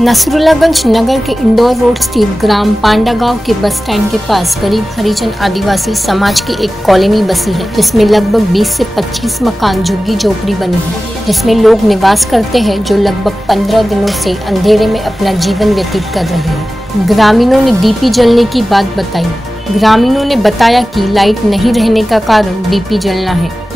नसरुल्लागंज नगर के इंदौर रोड स्थित ग्राम पांडा गाँव के बस स्टैंड के पास गरीब हरिजन आदिवासी समाज की एक कॉलोनी बसी है, जिसमें लगभग 20 से 25 मकान झुग्गी झोपड़ी बनी है। जिसमें लोग निवास करते हैं, जो लगभग 15 दिनों से अंधेरे में अपना जीवन व्यतीत कर रहे हैं। ग्रामीणों ने डीपी जलने की बात बताई। ग्रामीणों ने बताया कि लाइट नहीं रहने का कारण डीपी जलना है।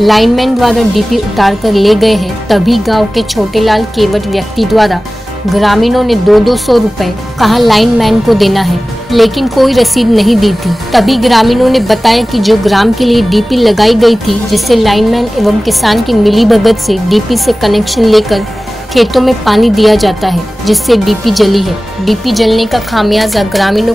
लाइनमैन द्वारा डीपी उतार कर ले गए हैं, तभी गाँव के छोटेलाल केवट व्यक्ति द्वारा। ग्रामीणों ने दो दो सौ रूपए कहा लाइन मैन को देना है, लेकिन कोई रसीद नहीं दी थी। तभी ग्रामीणों ने बताया कि जो ग्राम के लिए डीपी लगाई गई थी, जिससे लाइनमैन एवं किसान की मिली भगत से डीपी से कनेक्शन लेकर खेतों में पानी दिया जाता है, जिससे डीपी जली है। डीपी जलने का खामियाजा ग्रामीणों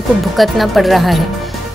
को भुगतना पड़ रहा है।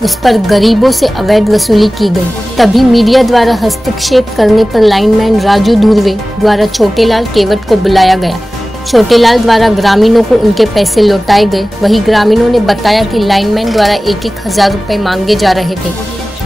उस पर गरीबों से अवैध वसूली की गई। तभी मीडिया द्वारा हस्तक्षेप करने पर लाइनमैन राजू धुर्वे द्वारा छोटेलाल केवट को बुलाया गया। छोटेलाल द्वारा ग्रामीणों को उनके पैसे लौटाए गए। वही ग्रामीणों ने बताया कि लाइनमैन द्वारा एक एक हज़ार रुपए मांगे जा रहे थे।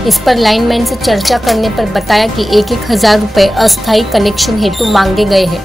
इस पर लाइनमैन से चर्चा करने पर बताया कि एक एक हज़ार रुपए अस्थायी कनेक्शन हेतु मांगे गए हैं।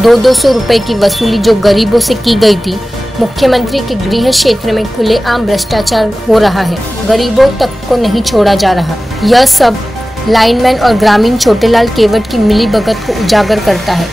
दो दो सौ रुपए की वसूली जो गरीबों से की गई थी मुख्यमंत्री के गृह क्षेत्र में खुलेआम भ्रष्टाचार हो रहा है। गरीबों तक को नहीं छोड़ा जा रहा। यह सब लाइनमैन और ग्रामीण छोटेलाल केवट की मिली भगत को उजागर करता है।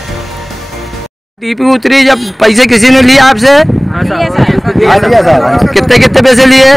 टीपी उतरी जब पैसे किसी ने लिए आपसे? कितने कितने पैसे लिए?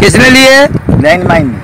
किसने लिए? लैंड माइन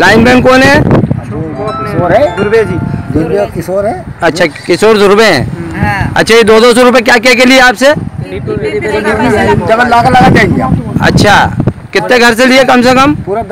लाइन मैन कौन है? किशोर है दुर्वे जी। दुर्वे किशोर है। अच्छा किशोर दुर्बे हैं। अच्छा ये दो दो सौ रुपए क्या क्या के लिए आपसे? जब लगा लगा देंगे अच्छा कितने घर से लिए कम से कम? पूरा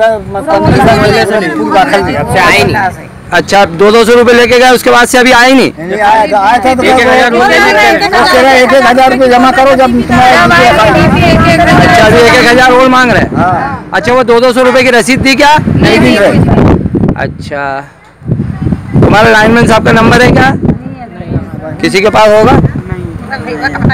अच्छा दो दो सौ रुपए लेके गए उसके बाद से अभी आए नहीं? नहीं आया था आया था तेरा एक एक हज़ार रुपये जमा करो जब अच्छा अभी एक एक हज़ार और मांग रहे हैं? हाँ। अच्छा वो दो दो सौ रुपए की रसीद थी क्या? नहीं दी अच्छा। तुम्हारा लाइनमैन साहब का नंबर है क्या? किसी के पास होगा?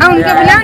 हाँ उनके बुलाओ